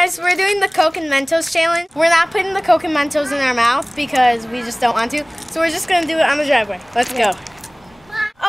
guys, we're doing the Coke and Mentos challenge. We're not putting the Coke and Mentos in our mouth because we just don't want to. So we're just gonna do it on the driveway. Let's go.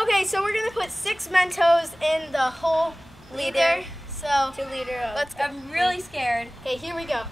Okay, so we're gonna put six Mentos in the whole liter. So Two liter of. let's go. I'm really scared. Okay, here we go.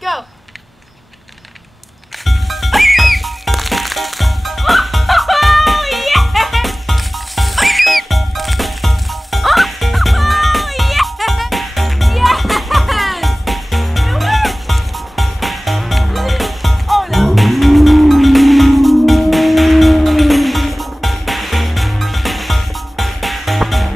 Go.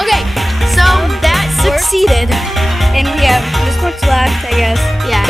Okay, so that succeeded. And we have this much left, I guess. Yeah.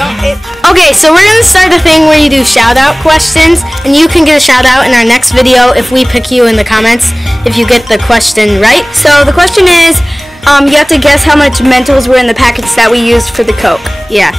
Okay, so we're gonna start a thing where you do shout out questions, and you can get a shout out in our next video if we pick you in the comments if you get the question right. so the question is, um, you have to guess how much Mentos were in the packets that we used for the Coke. Yeah.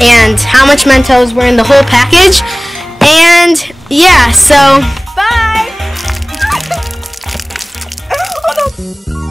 And how much Mentos were in the whole package. And yeah, so bye.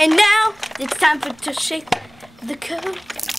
And now it's time for to shake the Coke.